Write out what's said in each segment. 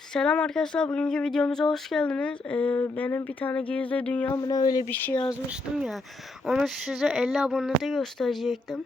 Selam arkadaşlar bugünkü videomuza hoş geldiniz. Ee, benim bir tane gizli dünyamına öyle bir şey yazmıştım ya. Onu size 50 abonede gösterecektim.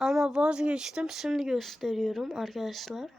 Ama vazgeçtim. Şimdi gösteriyorum arkadaşlar.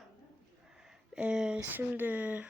Ee, şimdi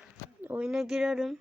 oyuna girerim.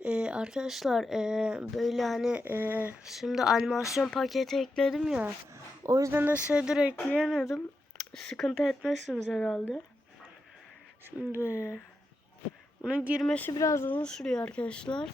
Ee, arkadaşlar ee, böyle hani ee, şimdi animasyon paketi ekledim ya. O yüzden de shader ekleyemedim. Sıkıntı etmezsiniz herhalde. Şimdi bunun girmesi biraz uzun sürüyor arkadaşlar.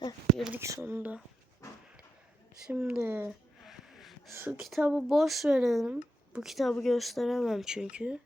Heh, girdik sonunda. Şimdi şu kitabı boş verelim. Bu kitabı gösteremem çünkü.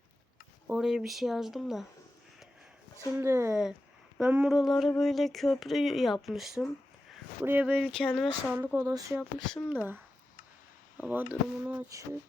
Oraya bir şey yazdım da. Şimdi ben buraları böyle köprü yapmıştım. Buraya böyle kendime sandık odası yapmışım da. Hava durumunu açık.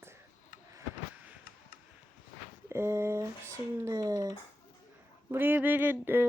Ee, şimdi buraya böyle e,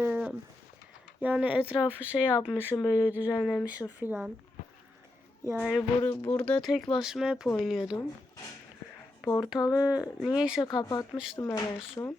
yani etrafı şey yapmışım böyle düzenlemişim filan. Yani bur burada tek başıma hep oynuyordum. Portalı niyeyse kapatmıştım en son.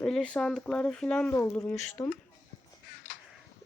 Böyle sandıkları filan doldurmuştum.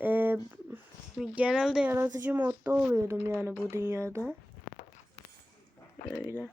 Ee, genelde yaratıcı modda oluyordum yani bu dünyada. Öyle.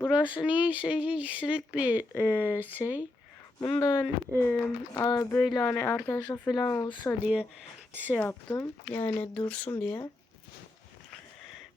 Burası niyeyse kişilik bir e, şey. Bundan e, böyle hani arkadaşlar falan olsa diye şey yaptım. Yani dursun diye.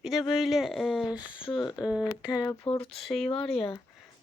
Bir de böyle e, su e, teleport şeyi var ya.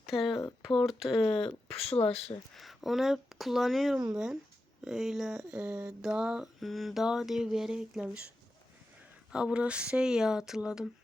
Teleport e, pusulası. Onu hep kullanıyorum ben. Böyle e, dağ, dağ diye bir yere eklemiş. Ha burası şey ya hatırladım.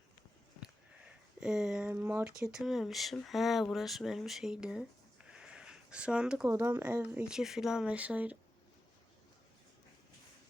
E, marketim demişim. He burası benim şeydi. Sandık odam ev 2 filan vesaire.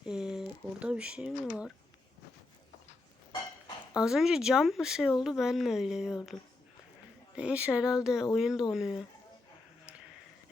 Ee, orada bir şey mi var? Az önce cam mı şey oldu ben mi öyle gördüm? Neyse herhalde oyun donuyor.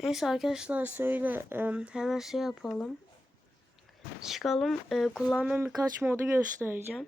Neyse arkadaşlar söyle hemen şey yapalım. Çıkalım e, kullandığım birkaç modu göstereceğim.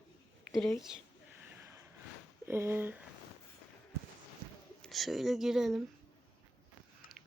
Direkt. E, şöyle girelim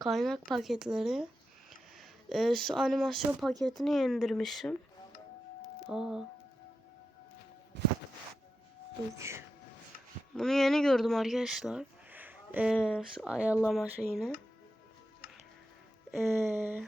kaynak paketleri. Ee, şu animasyon paketini indirmişim. Aa. Bak. Bunu yeni gördüm arkadaşlar. Ee, şu ayarlama şeyini. Ee,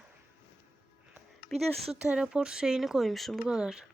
bir de şu teleport şeyini koymuşum bu kadar.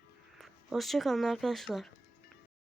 Hoşçakalın arkadaşlar.